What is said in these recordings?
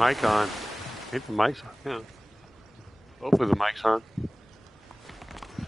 Mic on. Think the mic's on. Yeah. Hopefully the mic's on.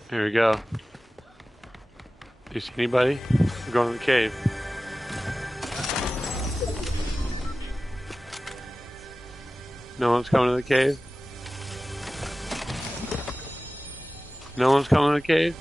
Here we go. Do you see anybody? We're going to the cave. No one's coming to the cave? No one's coming to the cave?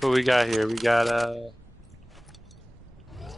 What we got here? We got, uh...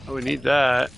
Oh, we need that.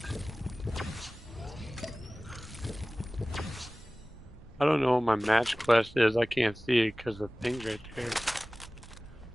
I don't know what my match quest is. I can't see it because the thing's right there.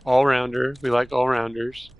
All-rounder. We like all-rounders.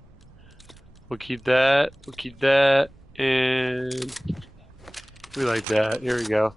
We'll keep that. We'll keep that. And we like that. Here we go.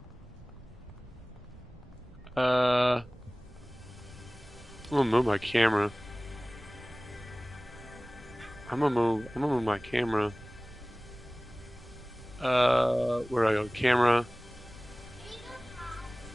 Uh, I'm gonna move my camera. I'm gonna move. I'm gonna move my camera. Uh, where do I go? Camera.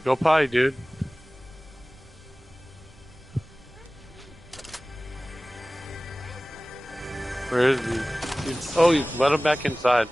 Go potty, dude. Where is he? He's, oh, you let him back inside.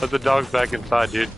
Let the dogs back inside, dude.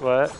What?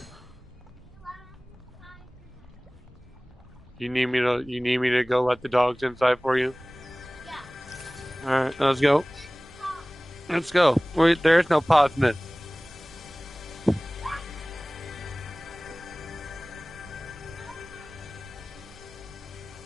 You need me to you need me to go let the dogs inside for you? Yeah. Alright, let's go. Let's go. Wait, there's no pause in it.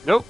Nope.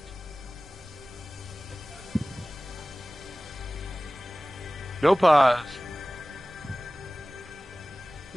No pause.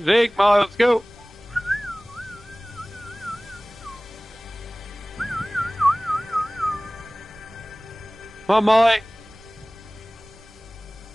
Zeke, Molly, let's go. Come on, Molly.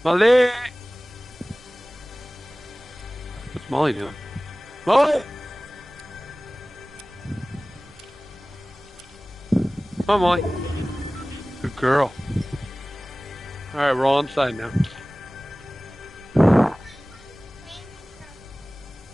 Molly. What's Molly doing? Molly. Come on, Molly. Good girl. All right, we're all inside now.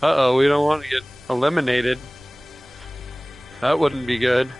Uh-oh, we don't want to get eliminated. That wouldn't be good.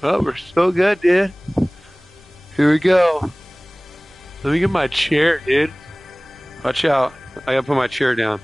Oh, we're still good, dude. Here we go. Let me get my chair, dude. Watch out. I gotta put my chair down.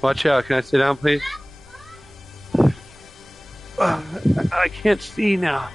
Watch out. Can I sit down, please? I can't see now.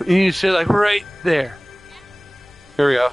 You need to sit like right there. Here we go.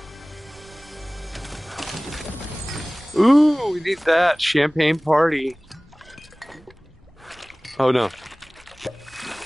Ooh, we need that. Champagne party. Oh no.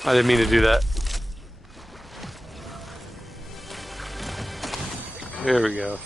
I didn't mean to do that. There we go.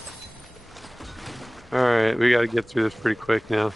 Alright, we gotta get through this pretty quick now.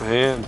Man.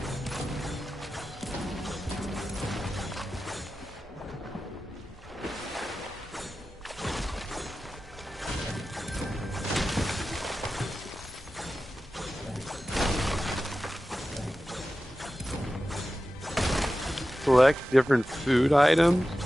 Collect different food items.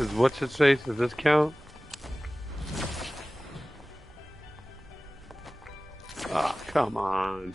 Is what's its face? Does this count? Ah, oh, come on.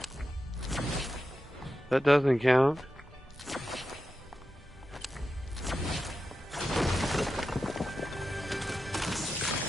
That doesn't count.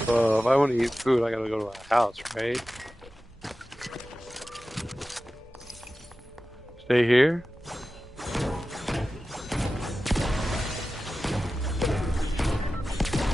Well, if I want to eat food, I gotta go to a house, right? Stay here?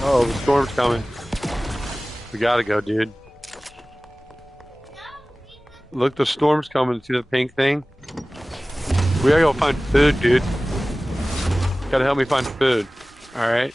Oh, the storm's coming. We gotta go, dude. Look, the storm's coming. See the pink thing? We gotta go find food, dude. Gotta help me find food. Alright.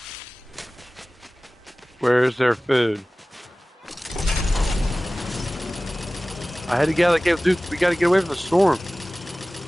Where is their food? I had to get out of the cave. Dude, we gotta get away from the storm.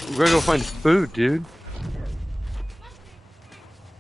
We gotta go find food, dude.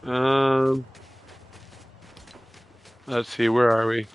Um... Let's see, where are we?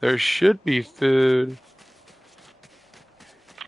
There should be food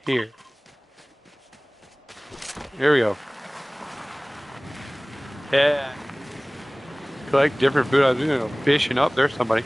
here. Here we go. Yeah. Collect different food. I was fishing up. There's somebody.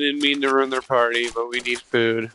didn't mean to ruin their party, but we need food.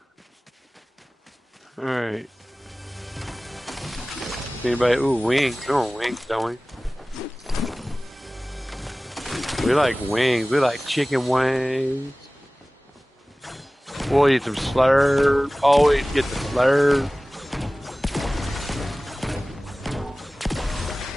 Alright. Anybody? Ooh, wings. We want wings, don't we? We like wings. We like chicken wings. We'll eat some slurp. Always get the slurp.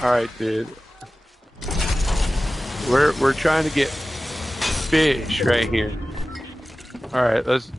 Alright, dude. We're we're trying to get fish right here. Alright, let's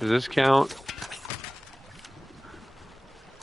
does this count?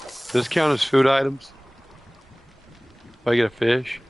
Does this count as food items? If I get a fish?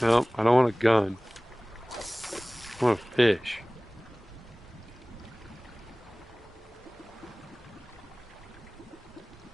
No, I don't want a gun. I want a fish.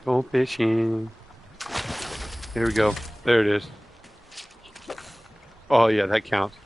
Go fishing. Here we go. There it is. Oh yeah, that counts.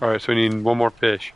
Alright, so we need one more fish.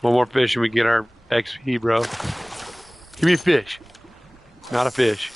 One more fish and we get our XP, bro. Give me a fish. Not a fish.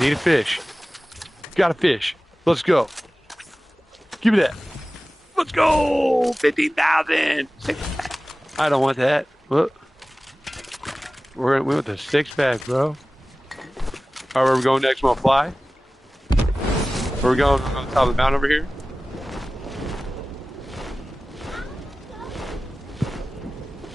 Need a fish. Got a fish. Let's go. Give me that. Let's go! 50,000! I don't want that. What? We're, we went the six pack, bro. Alright, where we going next? We'll fly? Where we going on the top of the mountain over here?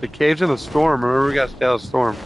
The cave's in a storm. Remember, we got to stay out of the storm.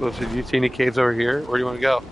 Listen, do you see any caves over here? Where do you want to go? You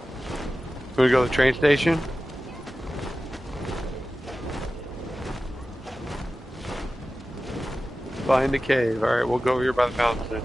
want to go to the train station? Find a cave. Alright, we'll go over here by the mountain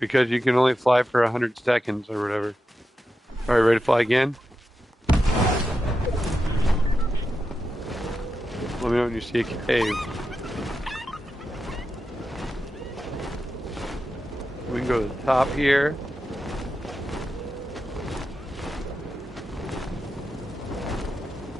Because you can only fly for 100 seconds or whatever. Alright, ready to fly again? Let me know when you see a cave. We can go to the top here.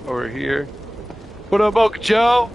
Over here. What up, Boca Joe?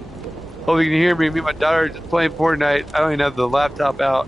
Hope you can hear me. Me and my daughter just playing Fortnite. I don't even have the laptop out.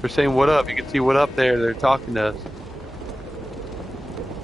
They're saying what up. You can see what up there. They're talking to us.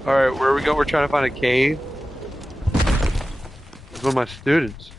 Alright, where are we go? We're trying to find a cave. It's one of my students.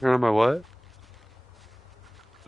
Turn on my what?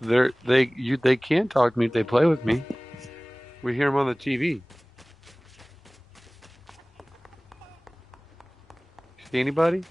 They're they you they can't talk to me if they play with me. We hear them on the TV. See anybody?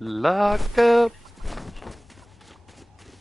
Lock up.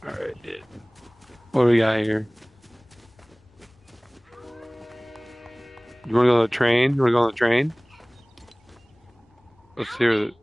Alright, dude. What do we got here? You wanna go on the train? You wanna go on the train? Let's hear it.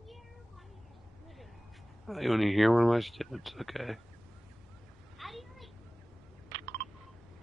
Oh, you want to hear one of my students? Okay.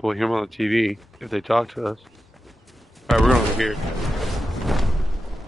We'll hear them on the TV if they talk to us. Alright, we're going over here.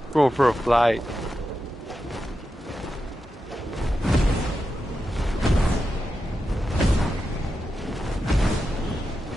We're going for a flight.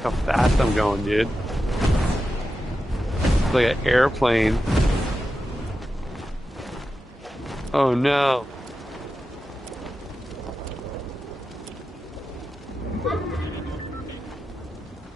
How fast I'm going, dude. It's like an airplane. Oh no.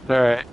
Alright.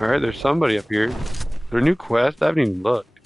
Alright, there's somebody up here. Their new quest? I haven't even looked.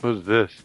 What is this?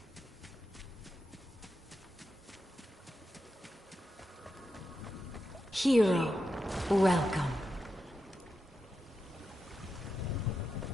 Welcome.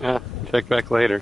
Yeah, check back later.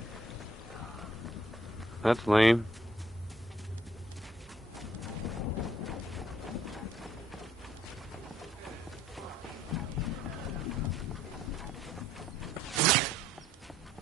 That's lame.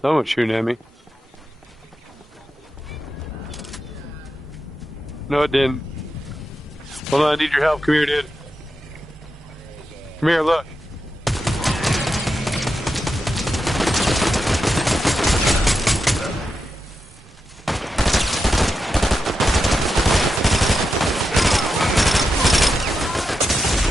Someone shooting at me. No, it didn't. Hold on, I need your help. Come here, dude. Come here, look.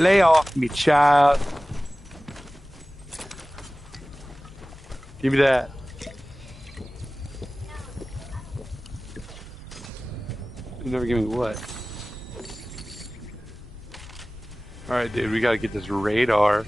Lay off me, child. Give me that. You never give me what? Alright, dude, we gotta get this radar.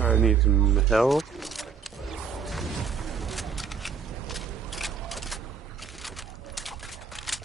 I need some help.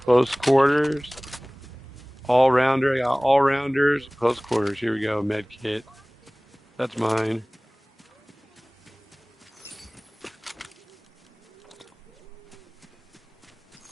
Close quarters. All rounder. All rounders. Close quarters. Here we go. Med kit. That's mine.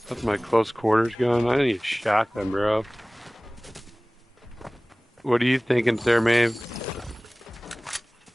That's my close quarters gun. I need a shotgun, bro. What are you thinking, Sara Maeve?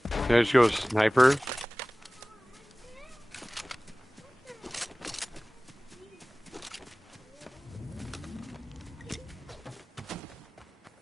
Can I just go sniper?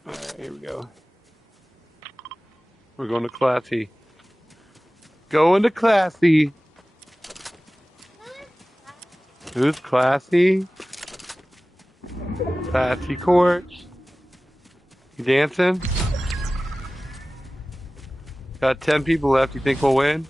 Alright, here we go. We're going to classy. Going to classy. Who's classy? Classy courts. You dancing? Got 10 people left. You think we'll win?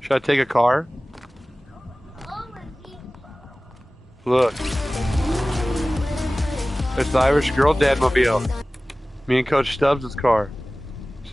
Should I take a car? Look. It's the Irish Girl Dad Mobile. Me and Coach Stubbs' car.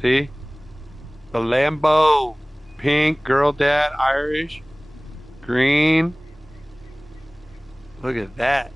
See? The Lambo. Pink, Girl Dad, Irish, green. Look at that.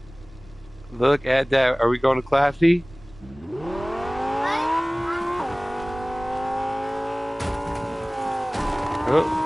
Look at that. Are we going to Classy? Oh.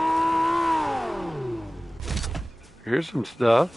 Here's some stuff.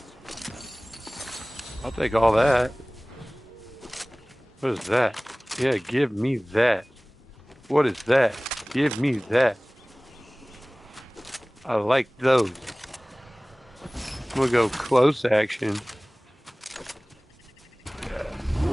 I'll take all that. What is that? Yeah, give me that. What is that? Give me that. I like those. We'll go close action.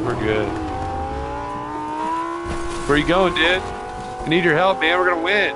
We're good. Where you going, dude? I need your help, man. We're gonna win.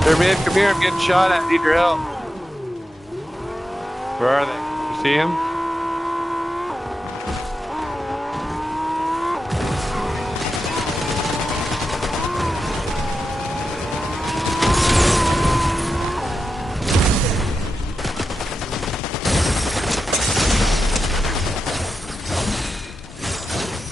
There, man. Come here. I'm getting shot at. I need your help. Where are they? You see him?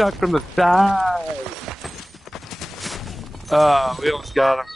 Stuck from the side. Oh, we almost got him.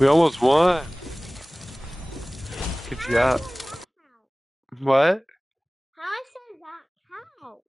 We almost won. Good job. What? How does that count?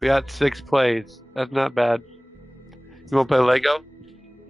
We got six plays. That's not bad. You want to play Lego?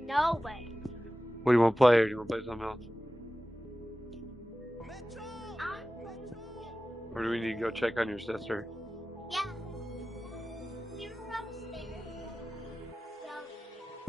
No way. What do you want to play, or do you want to play something else? Or do we need to go check on your sister?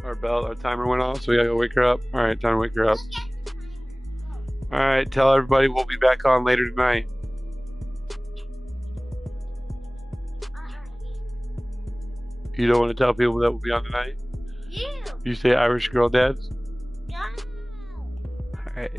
Our bell, our timer went off, so we gotta go wake her up. All right, time to wake her up. All right, tell everybody we'll be back on later tonight. You don't want to tell people that we'll be on tonight? You. You say Irish Girl Dads? No. All right.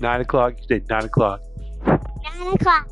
Nine o'clock. You say nine o'clock. Nine o'clock.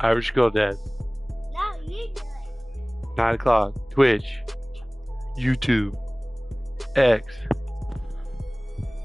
Irish Girl Dads. No, you do it. Nine o'clock. Twitch. YouTube. X.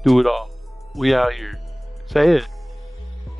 Do it all. We out here. Say it.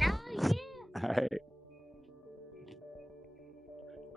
You. All right.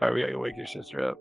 All right, we gotta wake your sister up.